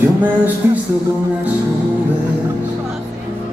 Yo me despisto con las nubes,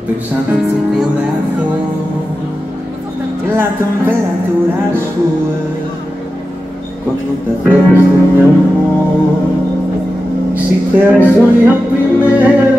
pensando en tu corazón. La temperatura sube cuando te acercas de mi amor. Y si te beso primero,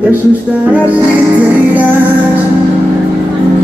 te asustarás y te irás.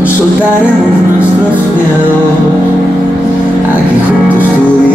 Soltaremos nuestros miedos, aquí juntos tú dirás.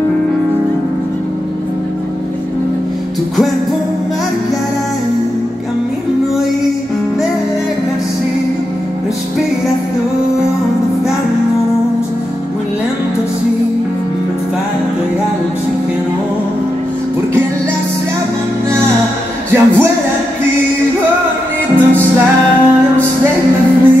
abuela y bonitos labios de café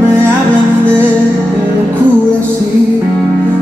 me hablan de locura así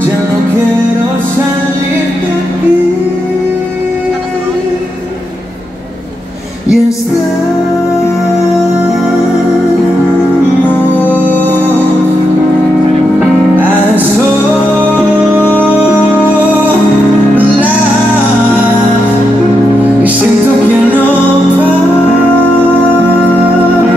ya no quiero salir de aquí. Y estar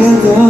天的。